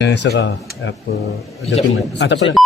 Eh, serah apa dokumen. Ah tak apalah.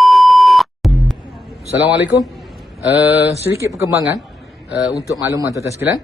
Assalamualaikum. Uh, sedikit perkembangan uh, untuk makluman tuan-tuan sekalian.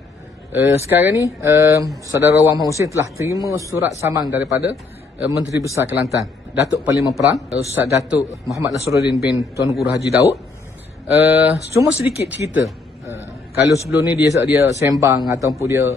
Uh, sekarang ni uh, saudara Wang Hussein telah terima surat samang daripada uh, Menteri Besar Kelantan, Datuk Parlimen Perang, Ustaz Datuk Muhammad Nasruddin bin Tuan Guru Haji Daud. Uh, cuma sedikit cerita. Uh, kalau sebelum ni dia dia sembang ataupun dia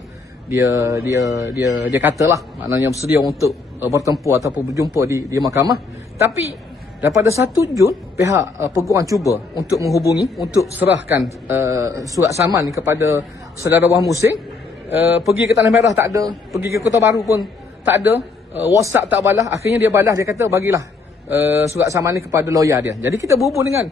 dia dia dia dia katalah maknanya bersedia untuk uh, bertempur ataupun berjumpa di di mahkamah. Tapi Daripada 1 Jun, pihak uh, peguam cuba untuk menghubungi untuk serahkan uh, surat saman kepada saudara Wah Musing. Uh, pergi ke Tanah Merah tak ada, pergi ke Kota Baru pun tak ada, uh, WhatsApp tak balas. Akhirnya dia balas, dia kata bagilah uh, surat saman ni kepada lawyer dia. Jadi kita berhubung dengan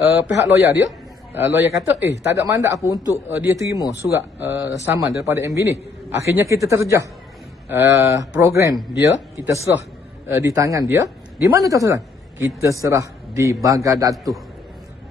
uh, pihak lawyer dia. Uh, lawyer kata, eh tak ada mandat apa untuk uh, dia terima surat uh, saman daripada MB ni. Akhirnya kita terjah uh, program dia, kita serah uh, di tangan dia. Di mana tuan-tuan? kita serah di Bagadatuh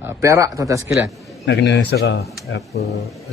uh, Perak tuan-tuan sekalian. Nak kena serah apa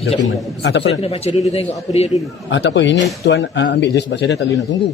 dokumen. Ah tak Saya apalah. kena baca dulu tengok apa dia dulu. Ah tak apa ini tuan ah, ambil je sebab saya dah tak boleh nak tunggu.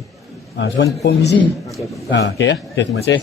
Ah sebab pun busy. Ah okey ya. Okay, terima kasih.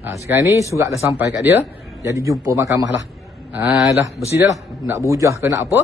Ha, sekarang ni surat dah sampai kat dia. Jadi jumpa mahkamah lah. Ha, dah bersedia lah. Nak berhujah ke nak apa.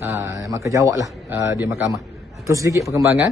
Ha, maka jawab lah uh, di mahkamah. Itu sedikit perkembangan.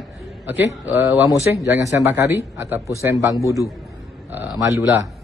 Okey. Uh, Wan Musing jangan sembang kari ataupun sembang budu. Uh, malulah.